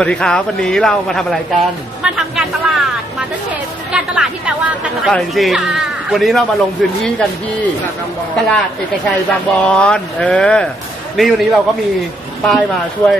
สวัสดีครับ วันนี้เรามาทำอะไรกันมาทำการตลาดมาสเตอร์เชฟการตลาดที่แปลว่าการตลาดก็จริงค่ะๆวันนี้เรามาลงพื้นที่กันที่ตลาดเอกชัยบางบอนเออ นี่วันนี้เราก็มีป้ายมาช่วย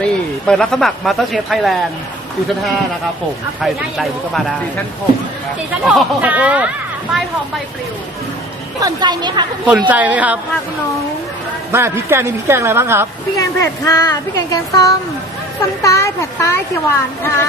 นี่ เปิดรับสมัครมาสเตอร์เชฟไทยแลนด์ซีซั่น5นะครับผมใครสนใจก็มาได้ซีซั่นหกซีซั่นหกจ้าป้ายพร้อมใบปลิวสนใจไหมคะคุณพี่สนใจไหมครับค่ะคุณน้องมาพริกแกงนี่พริกแกงอะไรบ้างครับ พี่แกงเผ็ดค่ะ พี่แกงแกงส้ม ส้มใต้เผ็ดใต้เขียวหวานค่ะ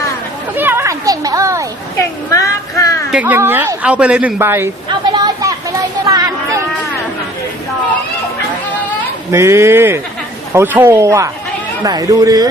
คุณพี่ทำอาหารเก่งไหมเอ่ย เก่งมากค่ะเก่งอย่างเงี้ยโอ้ย เอาไปเลยหนึ่งใบ เอาไปเลยแจกไปเลยในร้านจริงนี่ทำเองนี่เขาโชว์อะ ไหนดูดิ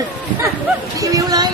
รีวิวเลย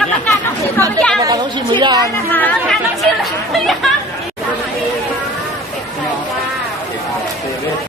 กรรมการต้องชิมหรือยังกรรมการต้องชิมหรือยังกรรมการต้องชิมหรือยัง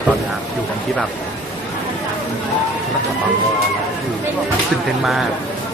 ตอนนี้อยู่กันที่แบบตื่นเต้นมาก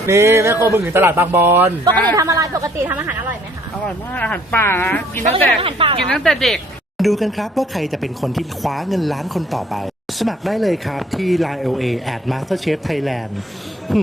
นี่แม่โคบึงถึงตลาดบางบอน ปกติทำอะไรปกติทำอาหารอร่อยไหมคะ อร่อยมากอาหารป่านะกินตั้งแต่อาหารป่าเหรอ กินตั้งแต่เด็ก ดูกันครับว่าใครจะเป็นคนที่คว้าเงินล้านคนต่อไป สมัครได้เลยครับที่ Line LA at MasterChef Thailand หึ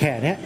แค่ๆเนี้ย